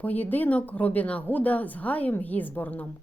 Поєдинок Робіна Гуда з Гаєм Гізборном.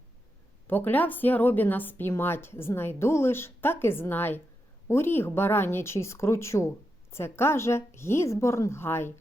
Поклявсь я Робіна спіймать, знайду лиш, так і знай. У ріг баранячий скручу, це каже Гізборн Гай.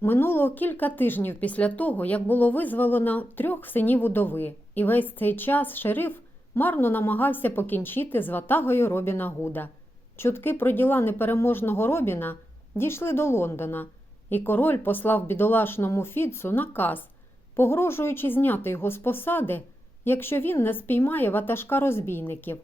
Минуло кілька тижнів після того, як було визволено трьох синів удови, і весь цей час шериф марно намагався покінчити з ватагою Робіна Гуда. Чутки про діла непереможного Робіна дійшли до Лондона, і король послав бідолашному Фіцу наказ, погрожуючи зняти його з посади, якщо він не спіймає ватажка розбійників.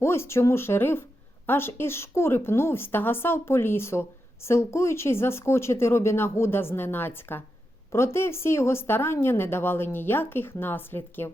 Ось чому шериф аж із шкури пнувся та гасав по лісу, силкуючись заскочити Робіна Гуда зненацька. Проте всі його старання не давали ніяких наслідків.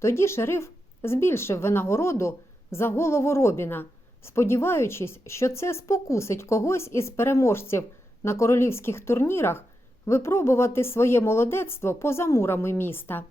Тоді шериф збільшив винагороду за голову Робіна, сподіваючись, що це спокусить когось із переможців на королівських турнірах випробувати своє молодецтво поза мурами міста.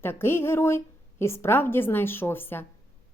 Такий герой і справді знайшовся.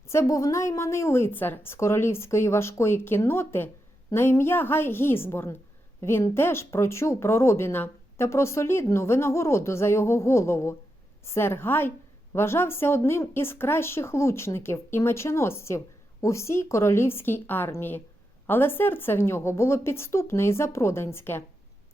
Це був найманий лицар з королівської важкої кінноти на ім'я Гай Гізборн. Він теж прочув про Робіна та про солідну винагороду за його голову. Сер Гай вважався одним із кращих лучників і меченосців у всій королівській армії, але серце в нього було підступне і запроданське.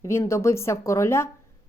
Він добився в короля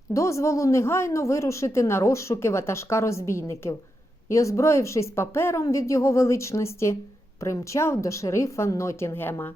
дозволу негайно вирушити на розшуки ватажка розбійників і, озброївшись папером від його величності, примчав до шерифа Нотінгема.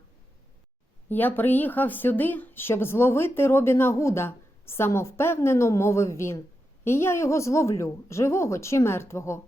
Я приїхав сюди, щоб зловити Робіна Гуда, самовпевнено мовив він, і я його зловлю, живого чи мертвого.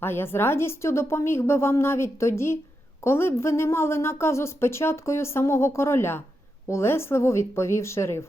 А я з радістю допоміг би вам навіть тоді, коли б ви не мали наказу з печаткою самого короля, улесливо відповів шериф.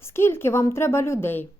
Скільки вам треба людей?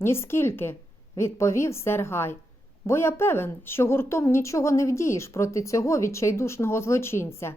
Ніскільки, відповів сер Гай, бо я певен, що гуртом нічого не вдієш проти цього відчайдушного злочинця.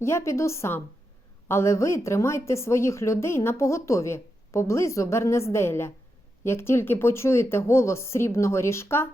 Я піду сам. Але ви тримайте своїх людей на поготові поблизу Бернезделя. Як тільки почуєте голос срібного ріжка,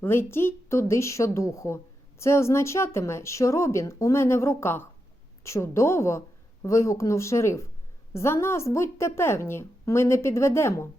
летіть туди щодуху. Це означатиме, що Робін у мене в руках. Чудово. вигукнув шериф. За нас будьте певні, ми не підведемо.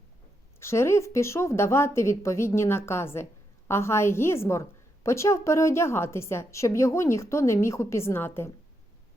Шериф пішов давати відповідні накази, а Гай Гізмор почав переодягатися, щоб його ніхто не міг упізнати.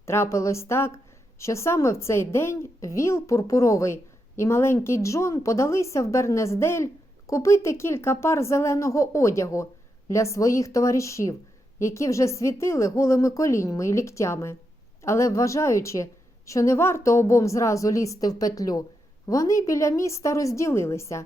Трапилось так, що саме в цей день Віл Пурпуровий і маленький Джон подалися в Бернездель купити кілька пар зеленого одягу для своїх товаришів, які вже світили голими коліньми і ліктями. Але, вважаючи, що не варто обом зразу лізти в петлю, вони біля міста розділилися.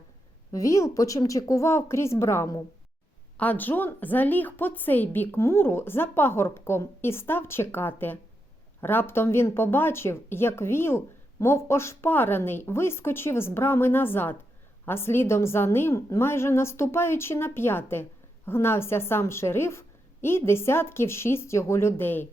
Віл почимчикував крізь браму. А Джон заліг по цей бік муру за пагорбком і став чекати. Раптом він побачив, як Віл, мов ошпарений, вискочив з брами назад, а слідом за ним, майже наступаючи на п'яти, гнався сам шериф і десятків шість його людей.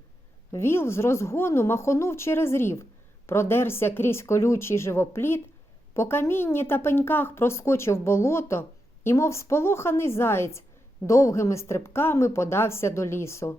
Віл з розгону махонув через рів, продерся крізь колючий живопліт, по камінні та пеньках проскочив болото і, мов сполоханий заєць, довгими стрибками подався до лісу.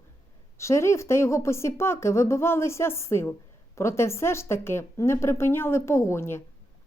Шериф та його посіпаки вибивалися з сил, проте все ж таки не припиняли погоні.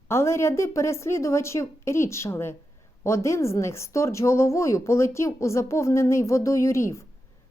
Але ряди переслідувачів рідшали. Один з них сторч головою полетів у заповнений водою рів,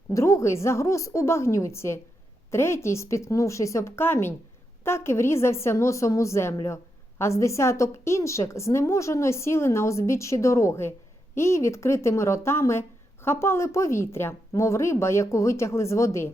другий загруз у багнюці, третій, спіткнувшись об камінь, так і врізався носом у землю, а з десяток інших знеможено сіли на узбіччі дороги і відкритими ротами хапали повітря, мов риба, яку витягли з води.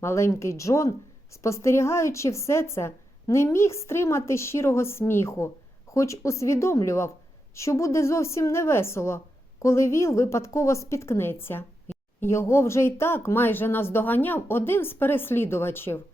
Маленький Джон, спостерігаючи все це, не міг стримати щирого сміху, хоч усвідомлював, що буде зовсім невесело, коли віл випадково спіткнеться. Його вже й так майже наздоганяв один з переслідувачів.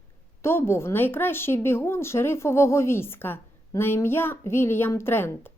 То був найкращий бігун шерифового війська на ім'я Вільям Трент.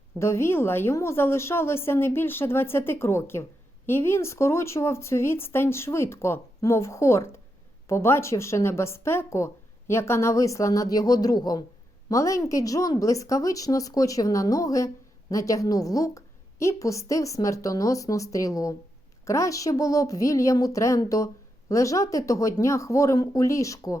До Вілла йому залишалося не більше 20 кроків, і він скорочував цю відстань швидко, мов хорт. Побачивши небезпеку, яка нависла над його другом, маленький Джон блискавично скочив на ноги, натягнув лук і пустив смертоносну стрілу. Краще було б Вільяму Тренту лежати того дня хворим у ліжку,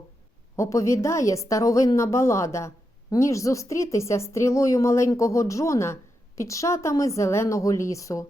оповідає старовинна балада, ніж зустрітися стрілою маленького Джона під шатами зеленого лісу.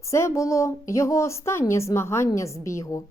Це було його останнє змагання з бігу.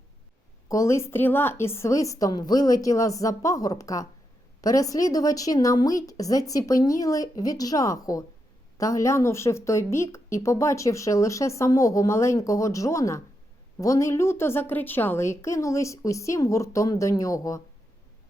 Коли стріла із свистом вилетіла з-за пагорбка, переслідувачі на мить заціпеніли від жаху та, глянувши в той бік і побачивши лише самого маленького Джона, вони люто закричали і кинулись усім гуртом до нього.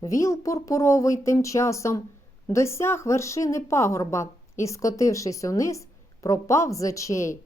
Віл пурпуровий тим часом досяг вершини пагорба і, скотившись униз, пропав з очей.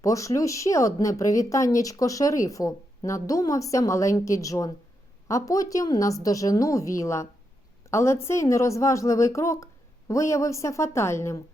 Пошлю ще одне привітаннячко шерифу, надумався маленький Джон, а потім наздожену віла. Але цей нерозважливий крок виявився фатальним.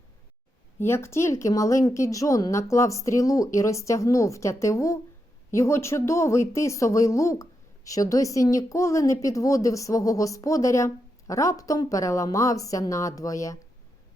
Як тільки маленький Джон наклав стрілу і розтягнув тятиву, його чудовий тисовий лук, що досі ніколи не підводив свого господаря, раптом переламався надвоє.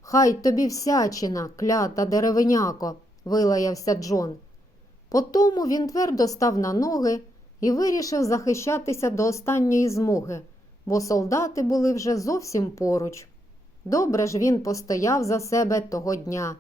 Хай тобі всячина, клята деревеняко, вилаявся Джон. Потому він твердо став на ноги і вирішив захищатися до останньої змоги, бо солдати були вже зовсім поруч. Добре ж він постояв за себе того дня.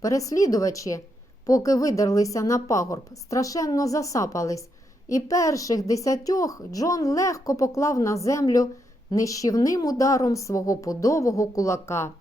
Переслідувачі, поки видерлися на пагорб, страшенно засапались, і перших десятьох Джон легко поклав на землю нищівним ударом свого пудового кулака.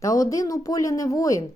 Та один у полі не воїн,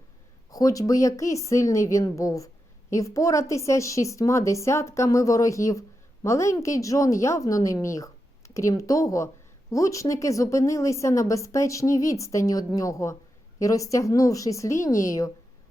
хоч би який сильний він був, і впоратися з шістьма десятками ворогів маленький Джон явно не міг. Крім того, лучники зупинилися на безпечній відстані від нього і, розтягнувшись лінією,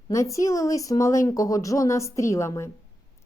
націлились в маленького Джона стрілами.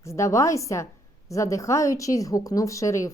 Здавайся, задихаючись, гукнув шериф.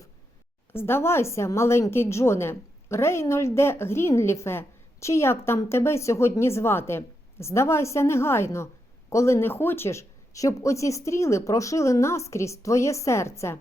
Здавайся, маленький Джоне, Рейнольде Грінліфе, чи як там тебе сьогодні звати. Здавайся негайно, коли не хочеш, щоб оці стріли прошили наскрізь твоє серце.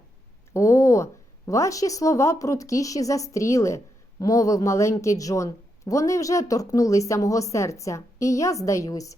О, ваші слова пруткіші за стріли, мовив маленький Джон. Вони вже торкнулися мого серця, і я здаюсь.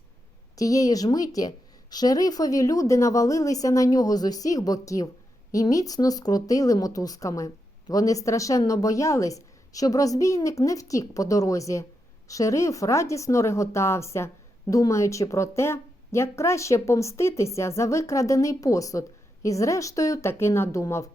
Тієї ж миті шерифові люди навалилися на нього з усіх боків і міцно скрутили мотузками. Вони страшенно боялись, щоб розбійник не втік по дорозі. Шериф радісно реготався, думаючи про те, як краще помститися за викрадений посуд, і, зрештою, таки надумав.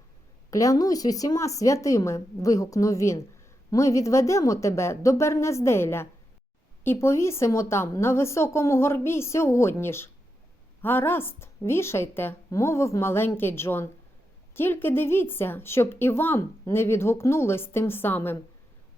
Клянусь усіма святими, вигукнув він. Ми відведемо тебе до Бернезделя і повісимо там на високому горбі сьогодні ж. Гаразд, вішайте, мовив маленький Джон. Тільки дивіться, щоб і вам не відгукнулось тим самим.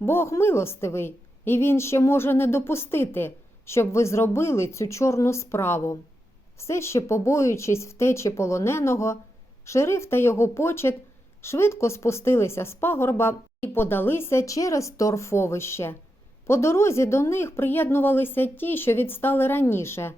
Бог милостивий, і він ще може не допустити, щоб ви зробили цю чорну справу. Все ще побоюючись втечі полоненого, шериф та його почет швидко спустилися з пагорба і подалися через торфовище. По дорозі до них приєднувалися ті, що відстали раніше.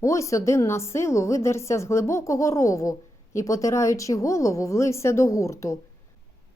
Ось один на силу видерся з глибокого рову і, потираючи голову, влився до гурту.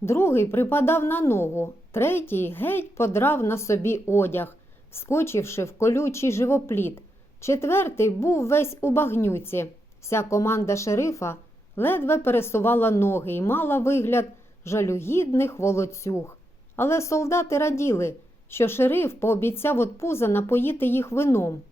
Другий припадав на ногу, третій геть подрав на собі одяг, скочивши в колючий живопліт. Четвертий був весь у багнюці. Вся команда шерифа ледве пересувала ноги і мала вигляд жалюгідних волоцюг. Але солдати раділи, що шериф пообіцяв от пуза напоїти їх вином.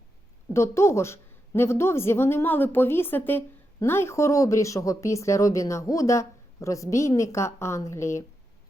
До того ж, невдовзі вони мали повісити найхоробрішого після Робіна Гуда розбійника Англії.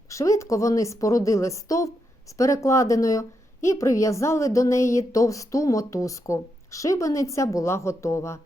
Швидко вони спорудили стовп з перекладиною і прив'язали до неї товсту мотузку. Шибениця була готова.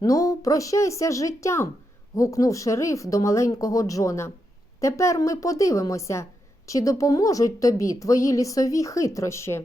Ну, прощайся з життям, гукнув шериф до маленького Джона. Тепер ми подивимося, чи допоможуть тобі твої лісові хитрощі.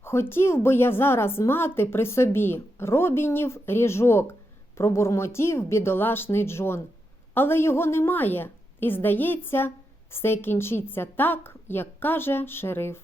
Хотів би я зараз мати при собі робінів ріжок, пробурмотів бідолашний Джон, але його немає, і, здається, все кінчиться так, як каже шериф.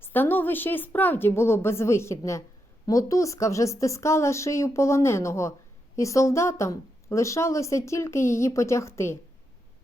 Становище і справді було безвихідне. Мотузка вже стискала шию полоненого, і солдатам лишалося тільки її потягти.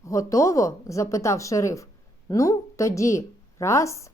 Готово? запитав шериф. Ну, тоді раз,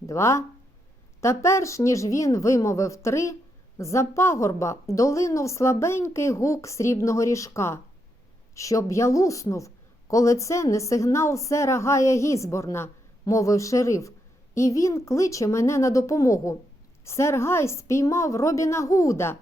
два. Та перш ніж він вимовив три, за пагорба долинув слабенький гук срібного ріжка. Щоб я луснув, коли це не сигнал сера Гая Гізборна, мовив шериф, і він кличе мене на допомогу. Сер Гай спіймав Робіна Гуда.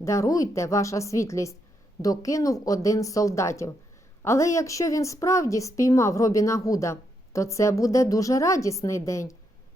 Даруйте, ваша світлість, докинув один з солдатів. Але якщо він справді спіймав Робіна Гуда, то це буде дуже радісний день.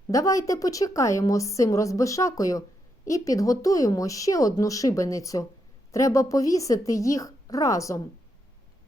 Давайте почекаємо з цим розбишакою і підготуємо ще одну шибеницю. Треба повісити їх разом.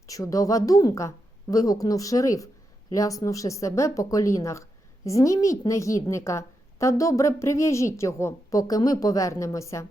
Чудова думка. вигукнув шериф, ляснувши себе по колінах. Зніміть негідника та добре прив'яжіть його, поки ми повернемося.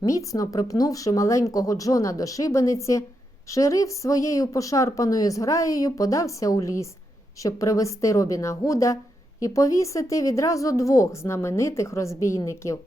Міцно припнувши маленького Джона до шибениці, шериф своєю пошарпаною зграєю подався у ліс, щоб привезти Робіна Гуда і повісити відразу двох знаменитих розбійників.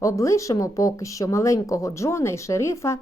Облишимо поки що маленького Джона і шерифа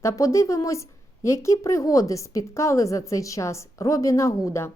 та подивимось, які пригоди спіткали за цей час Робіна Гуда.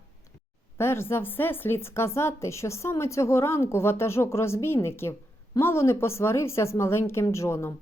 Перш за все, слід сказати, що саме цього ранку ватажок розбійників мало не посварився з маленьким Джоном.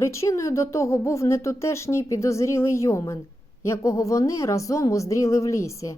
Причиною до того був нетутешній підозрілий йомен, якого вони разом уздріли в лісі,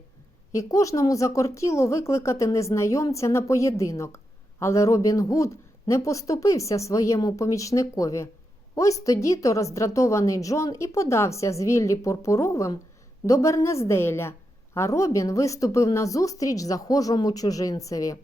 і кожному закортіло викликати незнайомця на поєдинок, але Робін Гуд не поступився своєму помічникові. Ось тоді то роздратований Джон і подався з Віллі Пурпуровим до Бернездейля, а Робін виступив назустріч захожому чужинцеві.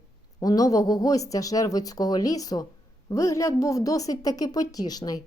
У нового гостя Шервицького лісу вигляд був досить таки потішний.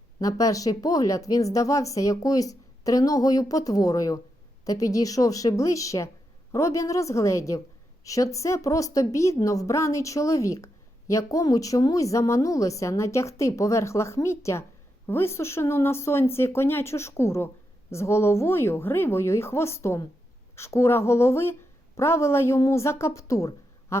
На перший погляд він здавався якоюсь триногою потворою, та, підійшовши ближче, Робін розгледів, що це просто бідно вбраний чоловік, якому чомусь заманулося натягти поверх лахміття висушену на сонці конячу шкуру з головою, гривою і хвостом. Шкура голови правила йому за каптур, а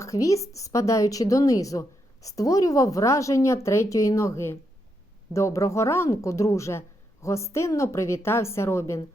хвіст, спадаючи донизу, створював враження третьої ноги. Доброго ранку, друже, гостинно привітався Робін.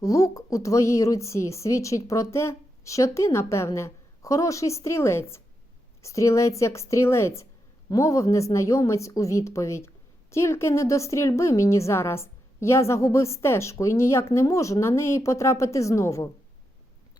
Лук у твоїй руці свідчить про те, що ти, напевне, хороший стрілець. Стрілець як стрілець, мовив незнайомець у відповідь. Тільки не до стрільби мені зараз. Я загубив стежку і ніяк не можу на неї потрапити знову.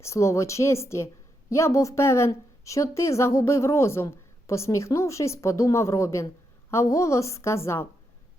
Слово честі, я був певен, що ти загубив розум, посміхнувшись, подумав Робін, а вголос сказав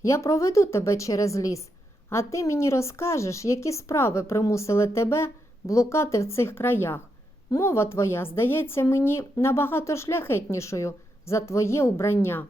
Я проведу тебе через ліс, а ти мені розкажеш, які справи примусили тебе блукати в цих краях. Мова твоя здається мені набагато шляхетнішою за твоє убрання.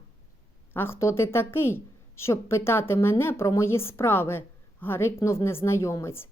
А хто ти такий, щоб питати мене про мої справи? гарикнув незнайомець.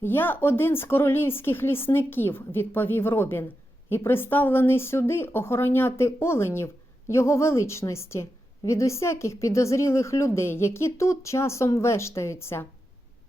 Я один з королівських лісників, відповів Робін, і приставлений сюди охороняти оленів його величності від усяких підозрілих людей, які тут часом вештаються.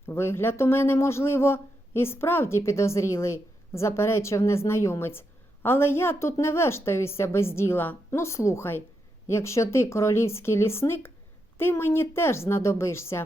Вигляд у мене, можливо, і справді підозрілий, заперечив незнайомець, але я тут не вештаюся без діла. Ну, слухай, якщо ти королівський лісник, ти мені теж знадобишся.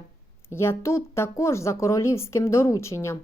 Я тут також за королівським дорученням.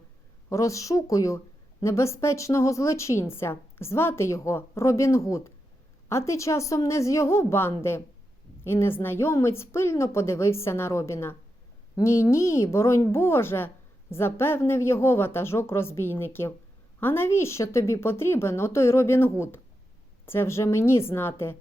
Розшукую небезпечного злочинця, звати його Робін Гуд. А ти часом не з його банди? І незнайомець пильно подивився на Робіна. Ні, ні, боронь Боже, запевнив його ватажок розбійників. А навіщо тобі потрібен отой Робін Гуд? Це вже мені знати.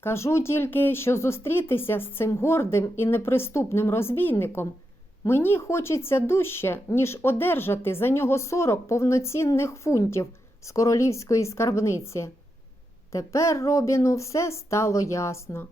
Скажу тільки, що зустрітися з цим гордим і неприступним розбійником мені хочеться дужче, ніж одержати за нього сорок повноцінних фунтів з королівської скарбниці. Тепер Робіну все стало ясно.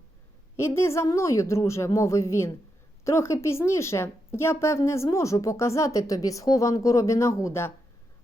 Іди за мною, друже, мовив він. Трохи пізніше я, певне, зможу показати тобі схованку Робіна Гуда.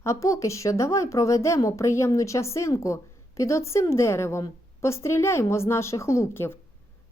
А поки що давай проведемо приємну часинку під оцим деревом, постріляємо з наших луків.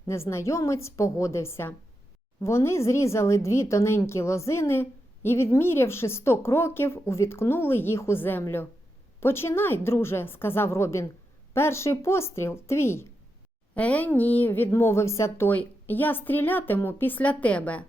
Незнайомець погодився. Вони зрізали дві тоненькі лозини і, відмірявши сто кроків, увіткнули їх у землю. Починай, друже, сказав Робін. Перший постріл твій. Е, ні, відмовився той. Я стрілятиму після тебе.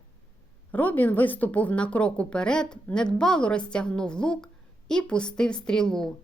Робін виступив на крок уперед, недбало розтягнув лук і пустив стрілу.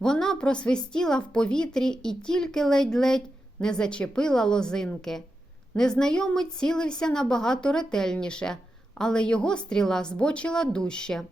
Вона просвистіла в повітрі і тільки ледь-ледь не зачепила лозинки. Незнайомець цілився набагато ретельніше, але його стріла збочила дужче.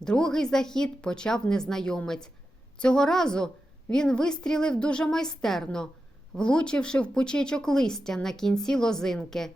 Другий захід почав незнайомець. Цього разу він вистрілив дуже майстерно, влучивши в пучечок листя на кінці лозинки.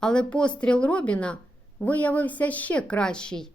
Але постріл Робіна виявився ще кращий.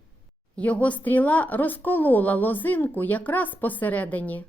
Його стріла розколола лозинку якраз посередині.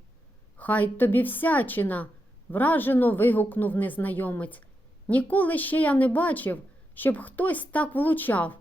Хай тобі всячина, вражено вигукнув незнайомець. Ніколи ще я не бачив, щоб хтось так влучав.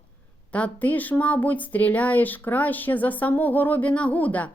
Та ти ж, мабуть, стріляєш краще за самого Робіна Гуда.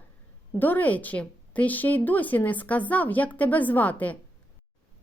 До речі, ти ще й досі не сказав, як тебе звати.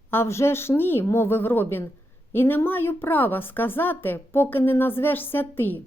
«А вже ж ні, мовив Робін, і не маю права сказати, поки не назвешся ти.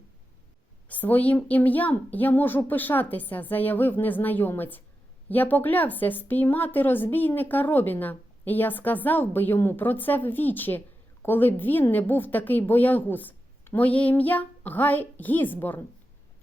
Своїм ім'ям я можу пишатися, заявив незнайомець. Я поклявся спіймати розбійника Робіна, і я сказав би йому про це ввічі, коли б він не був такий боягуз. Моє ім'я Гай Гізборн.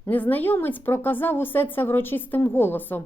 Незнайомець проказав усе це врочистим голосом,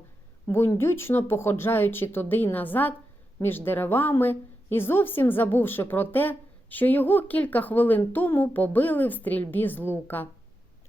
бундючно походжаючи туди й назад, між деревами, і зовсім забувши про те, що його кілька хвилин тому побили в стрільбі з лука.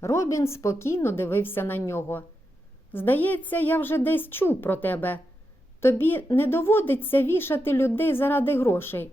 Робін спокійно дивився на нього. Здається, я вже десь чув про тебе. Тобі не доводиться вішати людей заради грошей.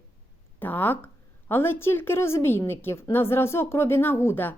Так, але тільки розбійників на зразок Робіна Гуда.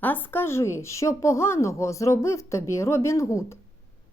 А скажи, що поганого зробив тобі Робін Гуд?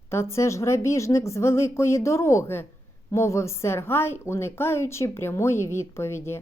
Та це ж грабіжник з великої дороги, мовив сер Гай, уникаючи прямої відповіді.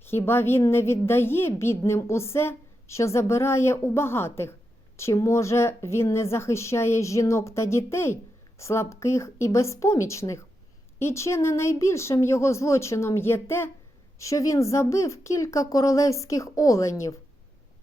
Хіба він не віддає бідним усе, що забирає у багатих? Чи, може, він не захищає жінок та дітей, слабких і безпомічних? І чи не найбільшим його злочином є те, що він забив кілька королевських оленів?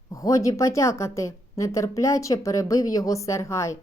Годі потякати, нетерпляче перебив його Сергай.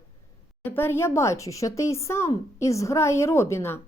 Тепер я бачу, що ти й сам із граї Робіна.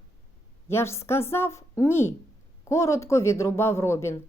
Я ж сказав ні, коротко відрубав Робін.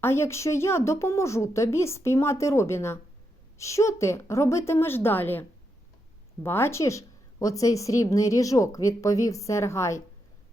А якщо я допоможу тобі спіймати Робіна, що ти робитимеш далі? Бачиш, оцей срібний ріжок, відповів Сергай.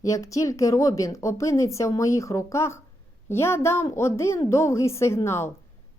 Як тільки Робін опиниться в моїх руках, я дам один довгий сигнал,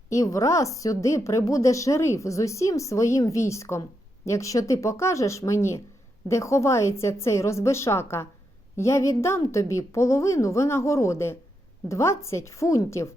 і враз сюди прибуде шериф з усім своїм військом. Якщо ти покажеш мені, де ховається цей розбишака, я віддам тобі половину винагороди 20 фунтів.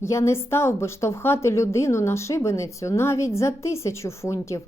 Я не став би штовхати людину на шибеницю навіть за тисячу фунтів,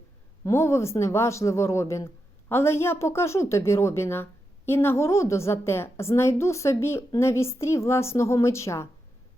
мовив зневажливо Робін. Але я покажу тобі Робіна, і нагороду за те знайду собі на вістрі власного меча.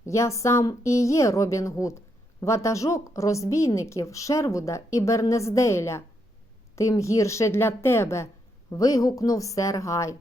Я сам і є Робін Гуд, ватажок розбійників Шервуда і Бернездейля. Тим гірше для тебе. вигукнув сер Гай.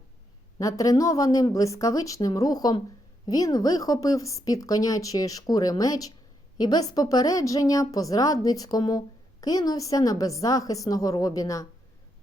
Натренованим блискавичним рухом він вихопив з-під конячої шкури меч і без попередження по зрадницькому кинувся на беззахисного робіна.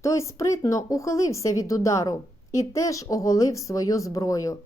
Той спритно ухилився від удару і теж оголив свою зброю.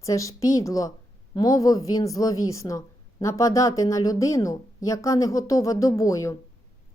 Це ж підло, мовив він зловісно, нападати на людину, яка не готова до бою.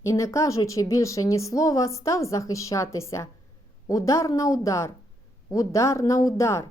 І, не кажучи більше ні слова, став захищатися. Удар на удар, удар на удар.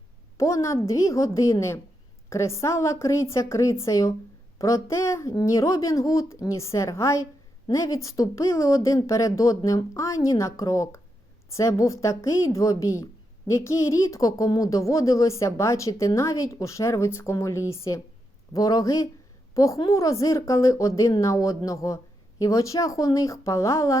Понад дві години кресала криця крицею, проте ні Робін Гуд, ні сер Гай не відступили один перед одним ані на крок. Це був такий двобій, який рідко кому доводилося бачити навіть у Шервицькому лісі. Вороги похмуро зиркали один на одного, і в очах у них палала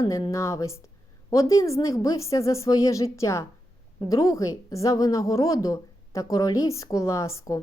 ненависть. Один з них бився за своє життя, другий за винагороду та королівську ласку.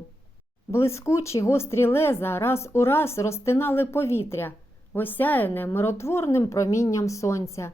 Блискучі гострі леза раз у раз розтинали повітря, осяяне миротворним промінням сонця,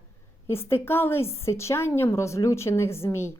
і стикались з сичанням розлючених змій,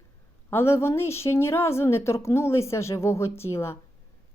але вони ще ні разу не торкнулися живого тіла.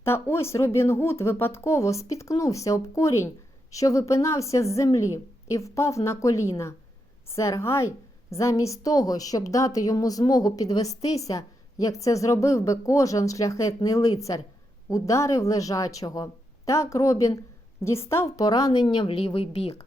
Та ось Робін Гуд випадково спіткнувся об корінь, що випинався з землі, і впав на коліна. Сер Гай, замість того, щоб дати йому змогу підвестися, як це зробив би кожен шляхетний лицар, ударив лежачого. Так Робін дістав поранення в лівий бік.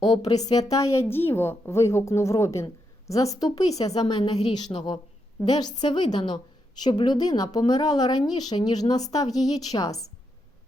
О, присвятая діво. вигукнув Робін. Заступися за мене грішного. Де ж це видано, щоб людина помирала раніше, ніж настав її час?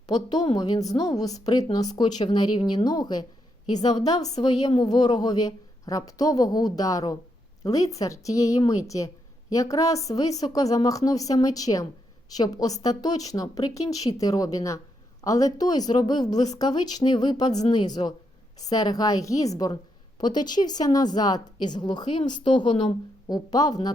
Потому він знову спритно скочив на рівні ноги і завдав своєму ворогові раптового удару. Лицар тієї миті якраз високо замахнувся мечем, щоб остаточно прикінчити Робіна, але той зробив блискавичний випад знизу. Сер Гай Гізборн поточився назад і з глухим стогоном упав на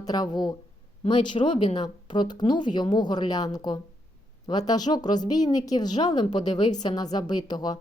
траву. Меч Робіна проткнув йому горлянку. Ватажок розбійників з жалем подивився на забитого.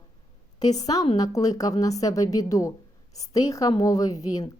Ти сам накликав на себе біду, стиха мовив він.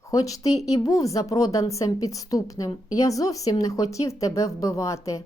Хоч ти і був запроданцем підступним, я зовсім не хотів тебе вбивати.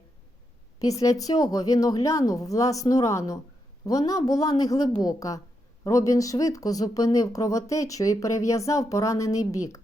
Після цього він оглянув власну рану. Вона була неглибока. Робін швидко зупинив кровотечу і перев'язав поранений бік.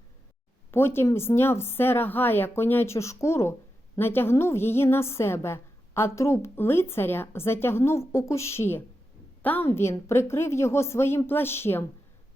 Потім зняв з сера Гая конячу шкуру, натягнув її на себе, а труп лицаря затягнув у кущі. Там він прикрив його своїм плащем,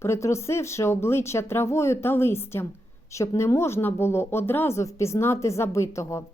притрусивши обличчя травою та листям, щоб не можна було одразу впізнати забитого.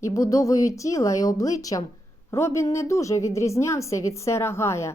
І будовою тіла і обличчям Робін не дуже відрізнявся від сера Гая.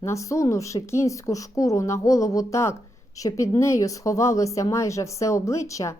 Насунувши кінську шкуру на голову так, що під нею сховалося майже все обличчя,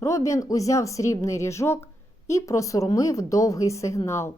Робін узяв срібний ріжок і просурмив довгий сигнал.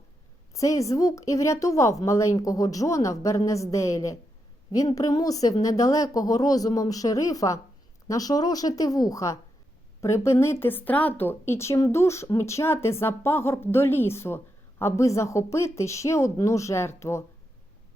Цей звук і врятував маленького Джона в Бернездейлі. Він примусив недалекого розумом шерифа нашорошити вуха, припинити страту і чимдуж мчати за пагорб до лісу, аби захопити ще одну жертву.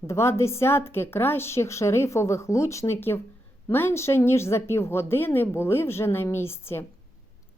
Два десятки кращих шерифових лучників менше ніж за півгодини були вже на місці.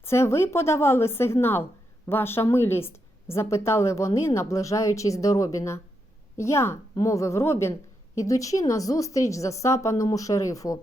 Це ви подавали сигнал, ваша милість? запитали вони, наближаючись до Робіна. Я, мовив Робін, ідучи назустріч засапаному шерифу.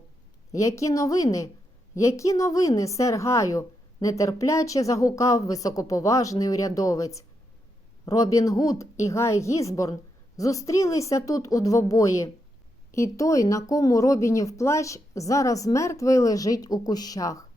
Які новини? Які новини, сер Гаю? нетерпляче загукав високоповажний урядовець. Робін Гуд і Гай Гізборн зустрілися тут у двобої, і той, на кому Робінів плащ, зараз мертвий лежить у кущах.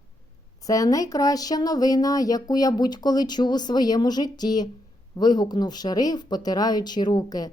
Це найкраща новина, яку я будь-коли чув у своєму житті, вигукнув шериф, потираючи руки.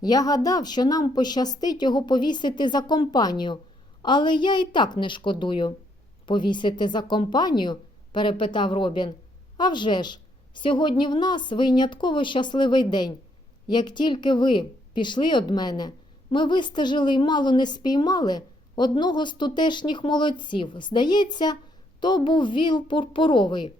Я гадав, що нам пощастить його повісити за компанію, але я і так не шкодую. Повісити за компанію? перепитав Робін. «А вже ж, сьогодні в нас винятково щасливий день. Як тільки ви пішли од мене, ми вистежили й мало не спіймали одного з тутешніх молодців. Здається, то був віл пурпуровий.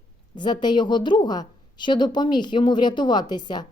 Зате його друга, що допоміг йому врятуватися,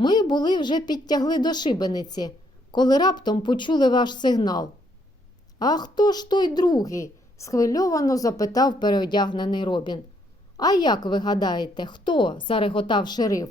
ми були вже підтягли до шибениці, коли раптом почули ваш сигнал. А хто ж той другий? схвильовано запитав переодягнений Робін. А як ви гадаєте, хто? зареготав шериф.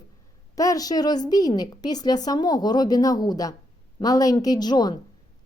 Перший розбійник після самого Робіна Гуда, маленький Джон.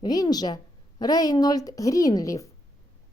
Він же Рейнольд Грінліф.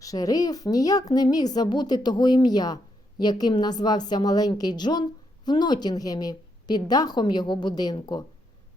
Шериф ніяк не міг забути того ім'я, яким назвався маленький Джон в Нотінгемі під дахом його будинку.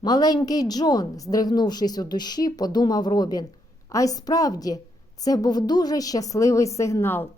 Маленький Джон, здригнувшись у душі, подумав Робін. А й справді, це був дуже щасливий сигнал.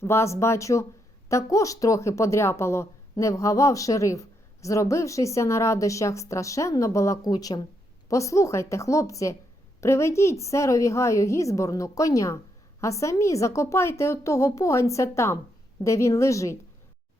Вас, бачу, також трохи подряпало, не вгавав шериф, зробившися на радощах страшенно балакучим. Послухайте, хлопці, приведіть серові гаю Гізборну коня, а самі закопайте от того поганця там, де він лежить.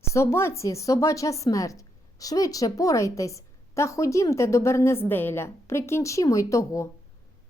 Собаці, собача смерть. Швидше порайтесь та ходімте до Бернездейля, прикінчимо й того.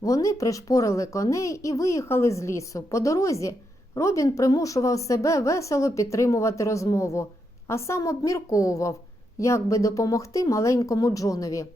Вони пришпорили коней і виїхали з лісу. По дорозі Робін примушував себе весело підтримувати розмову, а сам обмірковував, як би допомогти маленькому Джонові.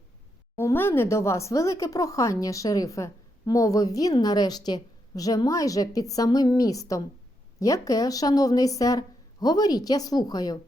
У мене до вас велике прохання, шерифе, мовив він нарешті, вже майже під самим містом. Яке, шановний сер, говоріть, я слухаю.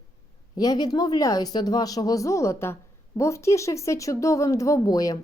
Я відмовляюсь від вашого золота, бо втішився чудовим двобоєм.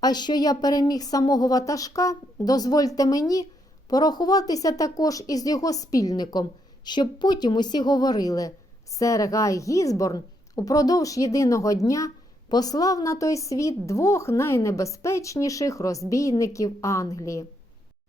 А що я переміг самого ватажка, дозвольте мені порахуватися також із його спільником, щоб потім усі говорили. Сер Гай Гізборн упродовж єдиного дня послав на той світ двох найнебезпечніших розбійників Англії.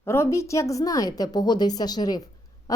Робіть, як знаєте, погодився шериф,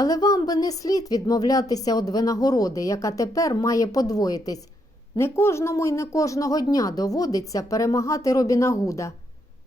але вам би не слід відмовлятися від винагороди, яка тепер має подвоїтись. Не кожному і не кожного дня доводиться перемагати Робіна Гуда.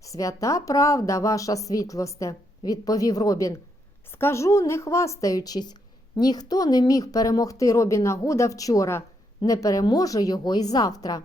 Свята правда, ваша світлосте, відповів Робін. Скажу, не хвастаючись, ніхто не міг перемогти Робіна Гуда вчора, не переможе його і завтра.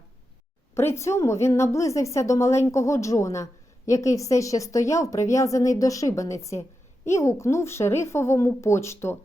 При цьому він наблизився до маленького Джона, який все ще стояв прив'язаний до шибениці, і гукнув шерифовому почту.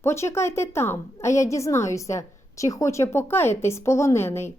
Почекайте там, а я дізнаюся, чи хоче покаятись полонений.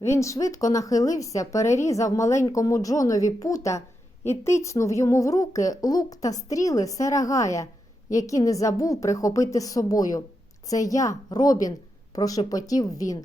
Він швидко нахилився, перерізав маленькому Джонові пута і тицнув йому в руки лук та стріли сера Гая, які не забув прихопити з собою. Це я, Робін, прошепотів він.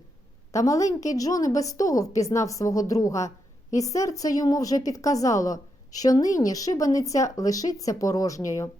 Та маленький Джон і без того впізнав свого друга, і серце йому вже підказало, що нині шибаниця лишиться порожньою.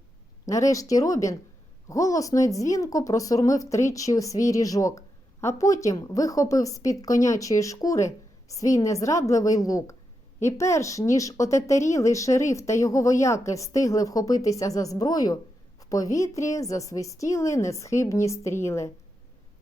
Нарешті Робін голосно й дзвінко просурмив тричі у свій ріжок, а потім вихопив з-під конячої шкури свій незрадливий лук. І перш ніж отетерілий шериф та його вояки встигли вхопитися за зброю, в повітрі засвистіли несхибні стріли.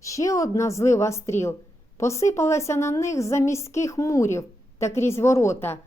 Ще одна злива стріл посипалася на них за міських мурів та крізь ворота.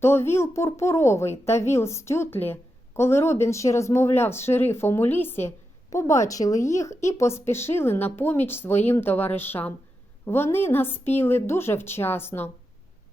То віл пурпуровий та віл стютлі, коли Робін ще розмовляв з шерифом у лісі, побачили їх і поспішили на поміч своїм товаришам. Вони наспіли дуже вчасно.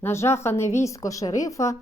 Нажахане військо шерифа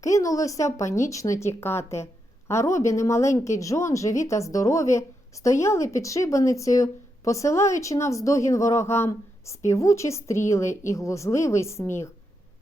кинулося панічно тікати, а Робін і маленький Джон, живі та здорові, стояли під шибаницею, посилаючи навздогін ворогам співучі стріли і глузливий сміх.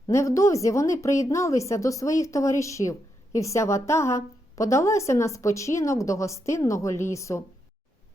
Невдовзі вони приєдналися до своїх товаришів, і вся ватага подалася на спочинок до гостинного лісу.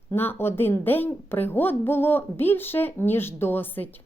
На один день пригод було більше, ніж досить.